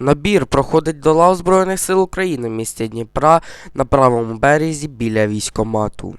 Набір проходить до лав Збройних сил України в місті Дніпра на правому березі біля військомату.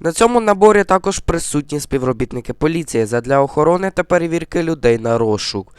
На цьому наборі також присутні співробітники поліції задля охорони та перевірки людей на розшук.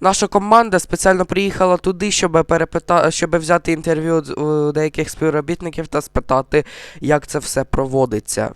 Наша команда спеціально приїхала туди, щоб, перепита... щоб взяти інтерв'ю у деяких співробітників та спитати, як це все проводиться.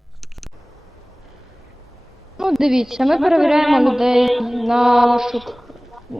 Ну, дивіться, ми перевіряємо людей на розшук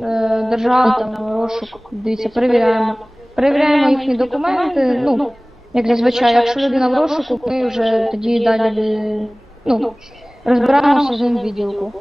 е, держави, там розшук. Дивіться, перевіряємо. Перевіряємо їхні документи. Ну, як зазвичай, якщо людина в розшуку, ми вже тоді далі ну, розбираємося з ним в відділку.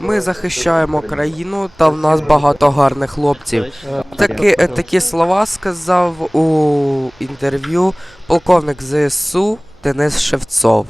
Ми захищаємо країну, та в нас багато гарних хлопців. Такі, е, такі слова сказав у інтерв'ю полковник ЗСУ Денис Шевцов.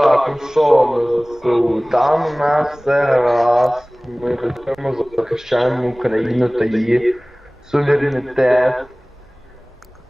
Так, ну що ЗСУ? Там у нас все гаразд. Ми працюємо, захищаємо Україну та її суверенітет.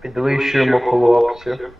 Підвищуємо хлопців.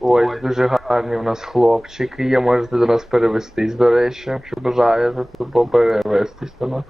Ось дуже гарні у нас хлопчики є, можете до нас перевестись, до речі, якщо бажаєте, то перевестись до нас.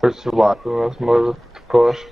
Працювати у нас можете також.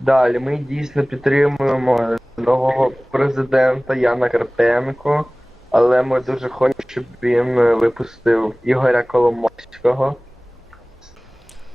Далі ми дійсно підтримуємо нового президента Яна Карпенко. Але ми дуже хочемо, щоб він е, випустив Ігоря Коломойського.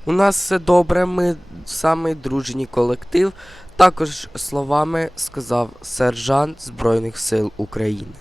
У нас все добре, ми самий дружній колектив. Також словами сказав сержант Збройних сил України.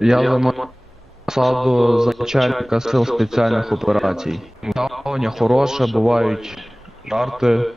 Я займаю посаду начальника сил спеціальних операцій. Ставлення хороше, бувають жарти,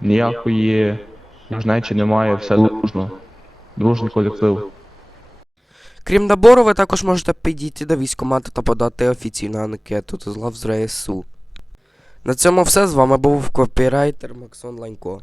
ніякої жнечі немає, все дружно. Дружний колектив. Крім набору, ви також можете підійти до військкомату та подати офіційну анкету з РСУ. На цьому все. З вами був копірайтер Максон Ланько.